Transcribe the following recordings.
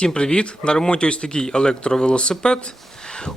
Всім привіт! На ремонті ось такий електровелосипед.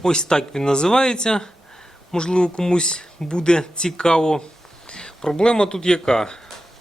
Ось так він називається. Можливо, комусь буде цікаво. Проблема тут яка?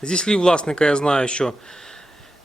Зі слів власника, я знаю, що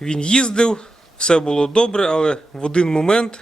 він їздив, все було добре, але в один момент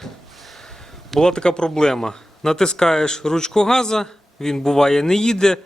була така проблема. Натискаєш ручку газа, він буває не їде,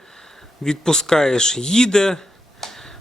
відпускаєш, їде.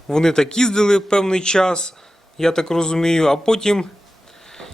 Вони так їздили певний час, я так розумію, а потім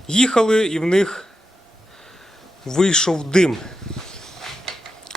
їхали і в них вийшов дим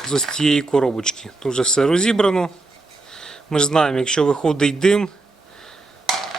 з ось цієї коробочки. Тут вже все розібрано. Ми ж знаємо, якщо виходить дим,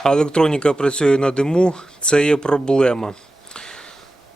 а електроніка працює на диму, це є проблема.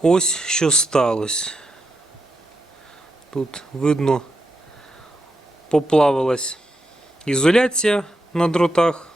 Ось що сталося. Тут видно, поплавилась ізоляція на дротах.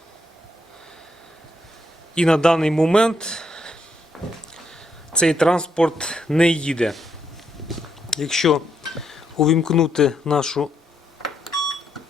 І на даний момент цей транспорт не їде. Якщо увімкнути нашу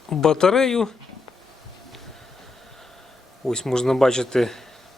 батарею, ось можна бачити,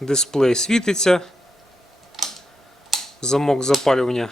дисплей світиться, замок запалювання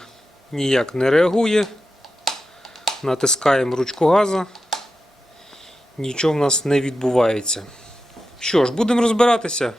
ніяк не реагує. Натискаємо ручку газа, нічого в нас не відбувається. Що ж, будемо розбиратися,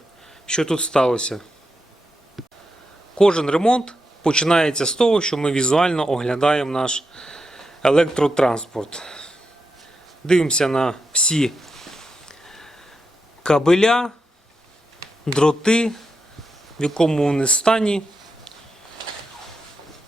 що тут сталося. Кожен ремонт починається з того, що ми візуально оглядаємо наш електротранспорт. Дивимося на всі кабеля, дроти, в якому вони стані.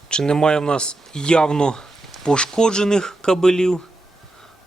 Чи немає в нас явно пошкоджених кабелів.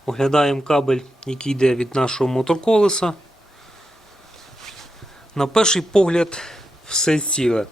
Оглядаємо кабель, який йде від нашого моторколеса. На перший погляд, все ціле.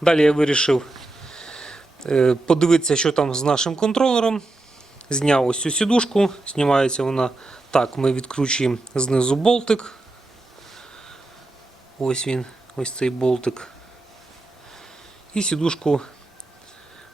Далі я вирішив е, подивитися, що там з нашим контролером. Зняв ось цю сідушку, знімається вона так, ми відкручуємо знизу болтик. Ось він, ось цей болтик. І сідушку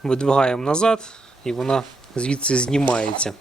видвигаємо назад, і вона звідси знімається.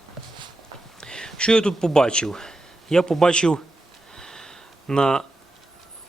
Що я тут побачив? Я побачив на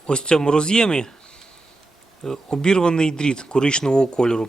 ось цьому роз'ємі обірваний дріт коричневого кольору.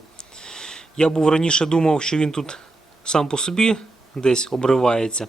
Я був раніше думав, що він тут сам по собі десь обривається.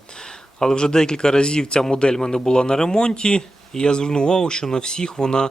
Але вже декілька разів ця модель в мене була на ремонті, і я звернув увагу, що на всіх вона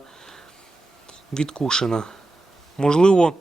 відкушена. Можливо,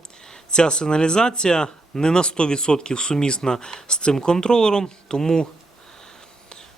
ця сигналізація не на 100% сумісна з цим контролером, тому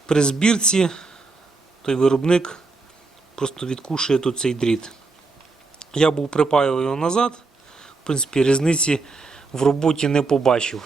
при збірці той виробник просто відкушує тут цей дріт. Я був припаював його назад. В принципі, різниці в роботі не побачив.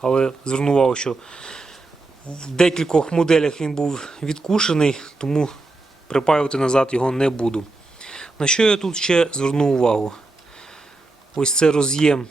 Але звернув увагу, що в декількох моделях він був відкушений, тому припаювати назад його не буду. На що я тут ще звернув увагу? Ось це роз'єм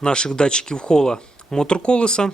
наших датчиків хола моторколеса.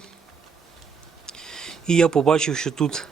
І я побачив, що тут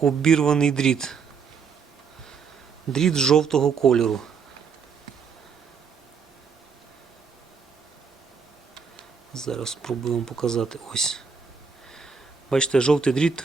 обірваний дріт. Дріт жовтого кольору. Зараз спробую вам показати ось. Бачите, жовтий дріт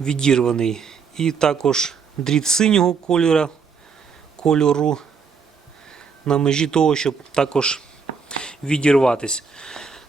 відірваний. І також дріт синього кольора, кольору на межі того, щоб також відірватись.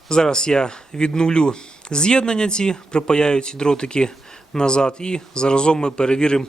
Зараз я відновлю з'єднання ці, припаяю ці дротики назад і заразом ми перевіримо,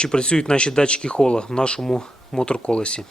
чи працюють наші датчики хола в нашому моторколесі.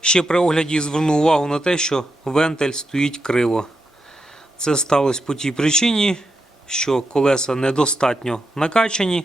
Ще при огляді звернув увагу на те, що вентиль стоїть криво. Це сталося по тій причині, що колеса недостатньо накачані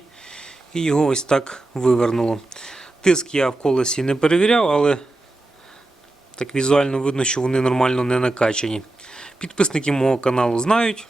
і його ось так вивернуло. Тиск я в колесі не перевіряв, але так візуально видно, що вони нормально не накачані. Підписники мого каналу знають,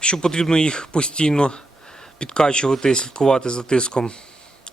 що потрібно їх постійно підкачувати і слідкувати за тиском.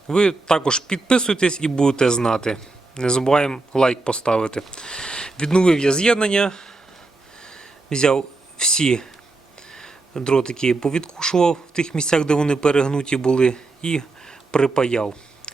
Ви також підписуйтесь і будете знати. Не забуваємо лайк поставити. Відновив я з'єднання, взяв всі дротики, повідкушував в тих місцях, де вони перегнуті були, і припаяв.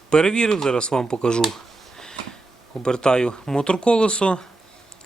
Перевірив, зараз вам покажу. Обертаю моторколесо.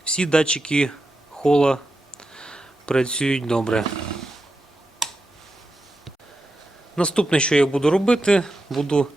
Всі датчики хола працюють добре. Наступне, що я буду робити, буду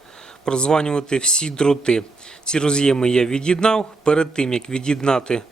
прозванювати всі дроти. Ці роз'єми я від'єднав. Перед тим як від'єднати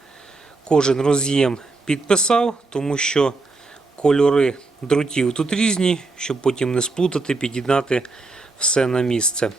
кожен роз'єм підписав, тому що кольори дротів тут різні, щоб потім не сплутати, під'єднати все на місце.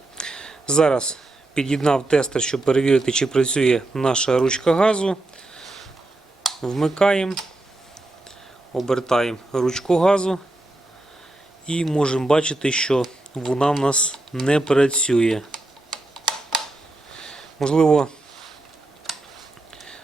Зараз під'єднав тестер, щоб перевірити, чи працює наша ручка газу. Вмикаємо, обертаємо ручку газу і можемо бачити, що вона в нас не працює. Можливо,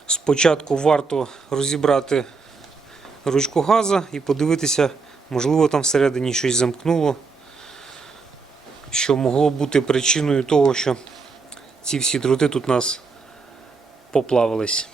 спочатку варто розібрати ручку газа і подивитися, можливо, там всередині щось замкнуло, що могло бути причиною того, що ці всі дроти тут у нас поплавились.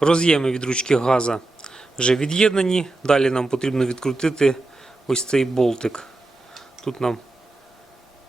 Роз'єми від ручки газа вже від'єднані. Далі нам потрібно відкрутити ось цей болтик. Тут нам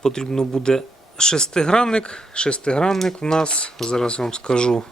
потрібно буде шестигранник. Шестигранник в нас, зараз вам скажу,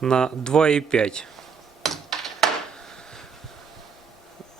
на 2,5.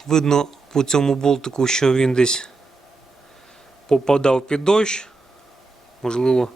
Видно по цьому болтику, що він десь попадав під дощ. Можливо,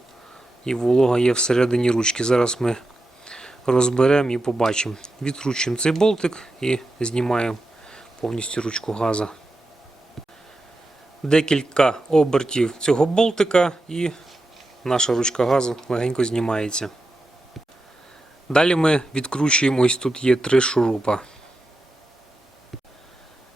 і волога є всередині ручки. Зараз ми розберемо і побачимо. Відкручуємо цей болтик і знімаємо повністю ручку газа. Декілька обертів цього болтика і наша ручка газу легенько знімається. Далі ми відкручуємо, ось тут є три шурупа.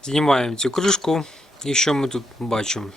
Знімаємо цю кришку і що ми тут бачимо?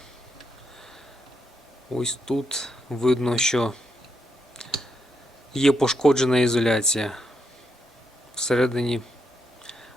Ось тут видно, що є пошкоджена ізоляція. Всередині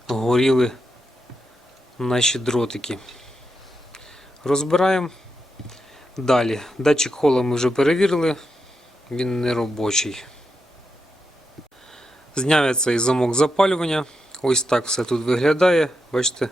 горіли наші дротики. Розбираємо. Далі. Датчик хола ми вже перевірили, він не робочий. Зняв я цей замок запалювання. Ось так все тут виглядає. Бачите,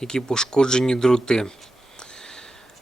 які пошкоджені дроти.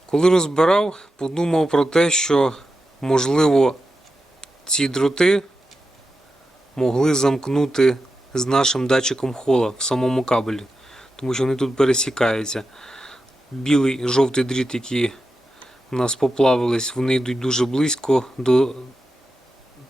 Коли розбирав, подумав про те, що можливо ці дроти могли замкнути з нашим датчиком хола в самому кабелі, тому що вони тут пересікаються. Білий і жовтий дріт, які у нас поплавились, вони йдуть дуже близько до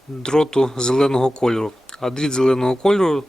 дроту зеленого кольору. А дріт зеленого кольору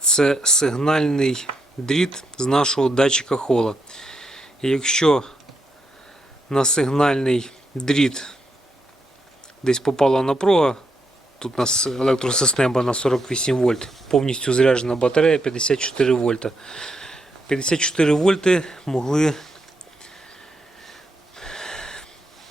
це сигнальний дріт з нашого датчика хола. І якщо на сигнальний дріт десь попала напруга, тут у нас електросистема на 48 вольт, повністю заряджена батарея 54 вольта. 54 вольти могли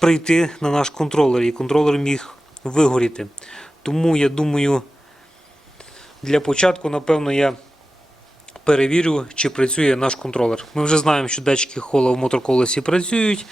прийти на наш контролер, і контролер міг вигоріти. Тому я думаю, для початку, напевно, я перевірю, чи працює наш контролер. Ми вже знаємо, що датчики хола в моторколесі працюють.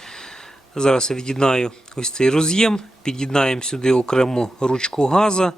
Зараз я від'єднаю ось цей роз'єм, під'єднаємо сюди окремо ручку газа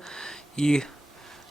і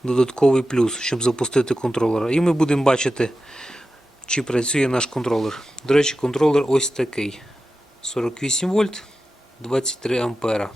додатковий плюс, щоб запустити контролера. І ми будемо бачити, чи працює наш контролер. До речі, контролер ось такий: 48 вольт, 23 ампера.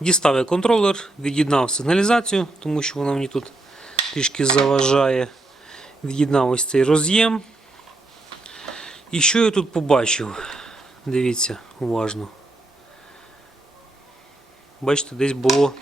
Дістав я контролер, від'єднав сигналізацію, тому що вона мені тут трішки заважає. Від'єднав ось цей роз'єм. І що я тут побачив? Дивіться уважно. Бачите, десь було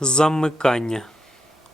замикання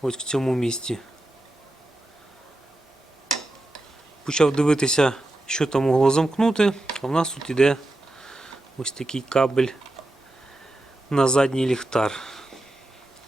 ось в цьому місці. Почав дивитися, що там могло замкнути, а в нас тут іде ось такий кабель на задній ліхтар.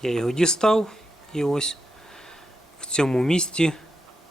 Я його дістав і ось в цьому місці,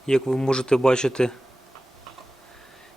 як ви можете бачити,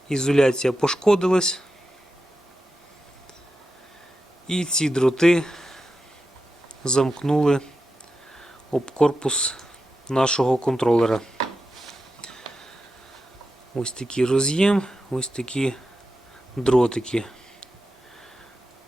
ізоляція пошкодилась. І ці дроти замкнули об корпус нашого контролера. Ось такий роз'єм, ось такі дротики.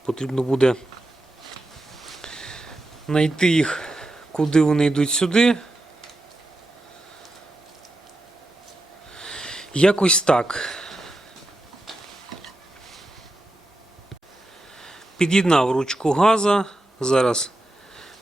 Потрібно буде знайти їх, куди вони йдуть сюди. Якось так. Під'єднав ручку газа. Зараз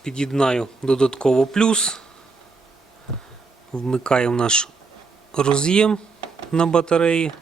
під'єднаю додатково плюс. Вмикаємо наш роз'єм на батареї.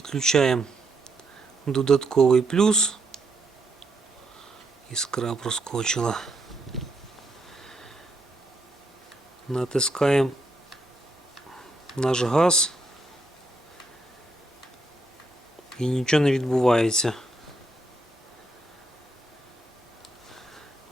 підключаємо додатковий плюс. Іскра проскочила. Натискаємо наш газ. І нічого не відбувається.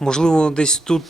Можливо, десь тут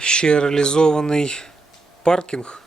ще реалізований паркінг.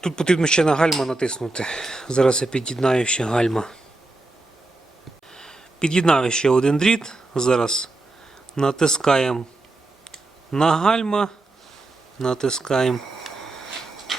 Тут потрібно ще на гальма натиснути. Зараз я під'єднаю ще гальма. Під'єднаю ще один дріт. Зараз натискаємо на гальма, натискаємо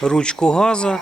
ручку газа.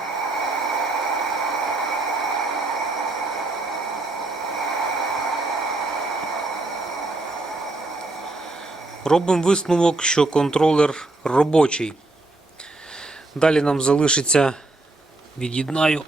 Робимо висновок, що контролер робочий. Далі нам залишиться, від'єднаю,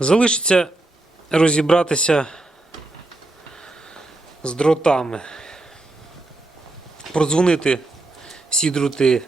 залишиться розібратися з дротами. Продзвонити всі дроти,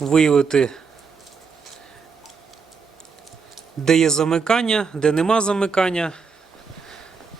виявити, де є замикання, де нема замикання,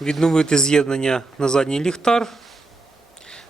відновити з'єднання на задній ліхтар,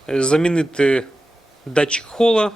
замінити датчик хола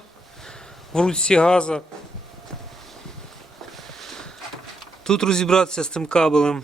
в ручці газа. Тут розібратися з цим кабелем.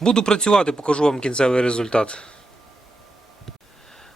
Буду працювати, покажу вам кінцевий результат.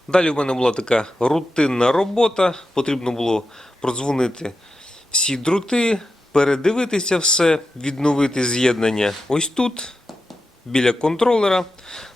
Далі в мене була така рутинна робота. Потрібно було продзвонити всі дроти, передивитися все, відновити з'єднання ось тут, біля контролера.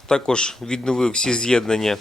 Також відновив всі з'єднання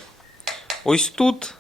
ось тут.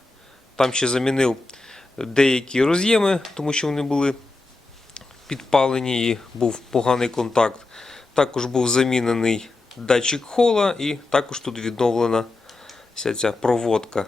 Там ще замінив деякі роз'єми, тому що вони були підпалені і був поганий контакт. Також був замінений датчик хола і також тут відновлена вся ця проводка.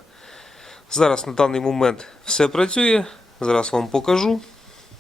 Зараз на даний момент все працює. Зараз вам покажу.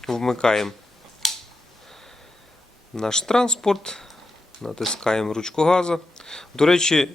Вмикаємо наш транспорт, натискаємо ручку газу. До речі,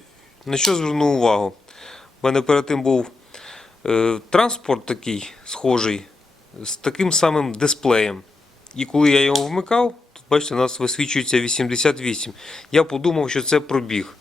на що звернув увагу? У мене перед тим був е, транспорт такий схожий з таким самим дисплеєм. І коли я його вмикав, тут бачите, у нас висвічується 88. Я подумав, що це пробіг.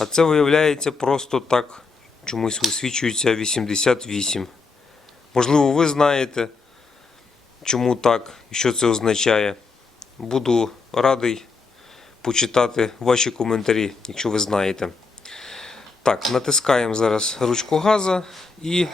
А це виявляється просто так чомусь висвічується 88. Можливо, ви знаєте, чому так і що це означає. Буду радий почитати ваші коментарі, якщо ви знаєте. Так, натискаємо зараз ручку газа і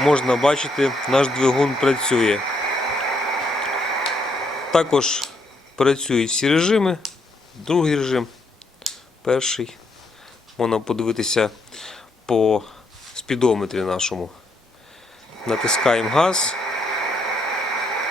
можна бачити, наш двигун працює. Також працюють всі режими. Другий режим, перший. Можна подивитися по спідометрі нашому. Натискаємо газ.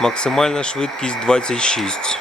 Максимальна швидкість 26.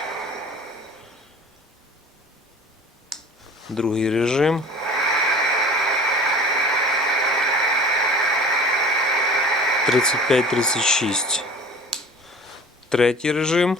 Другий режим. Тридцять п'ять, тридцять шість. Третій режим.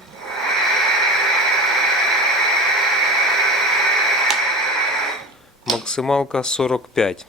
Максималка 45.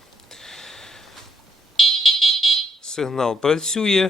Сигнал працює.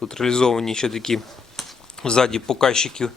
Тут реалізовані ще такі ззаді показчики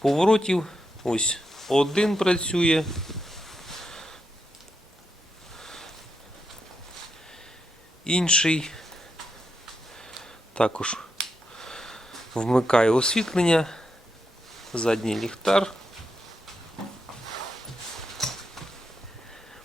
поворотів. Ось один працює. Інший. Також вмикаю освітлення, задній ліхтар.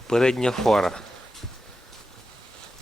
передня фара.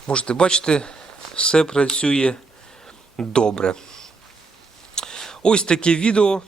Можете бачити, все працює добре. Ось таке відео.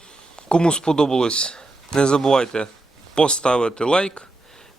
Кому сподобалось, не забувайте поставити лайк,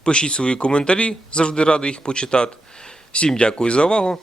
пишіть свої коментарі, завжди радий їх почитати. Всім дякую за увагу.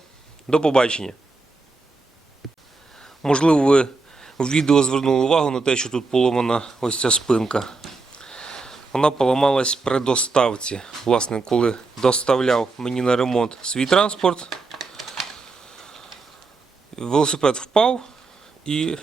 До побачення. Можливо, ви в відео звернули увагу на те, що тут поломана ось ця спинка. Вона поламалась при доставці. Власне, коли доставляв мені на ремонт свій транспорт, велосипед впав і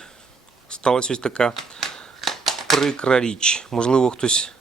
сталася ось така прикра річ. Можливо, хтось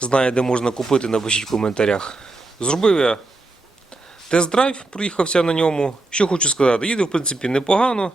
знає, де можна купити, напишіть в коментарях. Зробив я тест-драйв, проїхався на ньому. Що хочу сказати, їде в принципі непогано,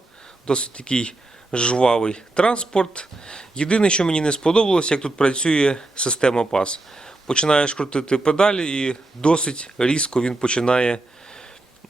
досить такий жвавий транспорт. Єдине, що мені не сподобалось, як тут працює система PAS. Починаєш крутити педалі і досить різко він починає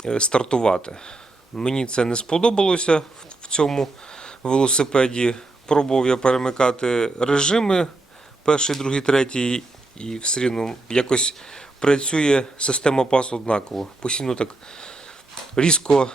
е, стартувати. Мені це не сподобалося в цьому велосипеді. Пробував я перемикати режими перший, другий, третій, і все рівно якось працює система пас однаково. Постійно так різко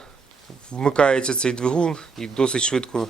вмикається цей двигун і досить швидко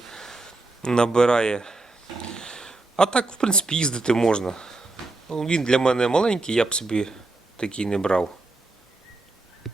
набирає. А так, в принципі, їздити можна. Ну, Він для мене маленький, я б собі такий не брав.